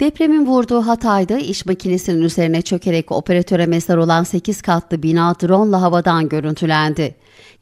Depremin vurduğu Hatay'da iş makinesinin üzerine çökerek operatöre mezar olan 8 katlı bina drone havadan görüntülendi.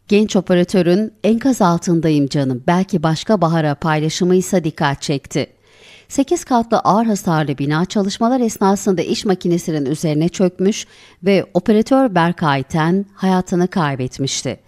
Genç operatörün enkaz altındayım canım belki başka bahara paylaşımı ise dikkat çekti. 8 katlı ağır hasarlı bina çalışmalar esnasında iş makinesinin üzerine çökmüş ve operatör Berkay Ten hayatını kaybetmişti.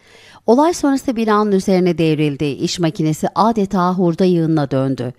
Olay sonrası binanın üzerine devrildiği iş makinesi adeta hurda yığınına döndü.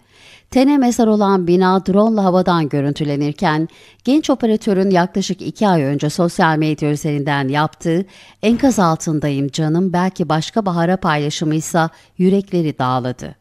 Tene mezar olan bina drone havadan görüntülenirken genç operatörün yaklaşık iki ay önce sosyal medya üzerinden yaptığı enkaz altındayım canım belki başka bahara paylaşımıysa yürekleri dağladı.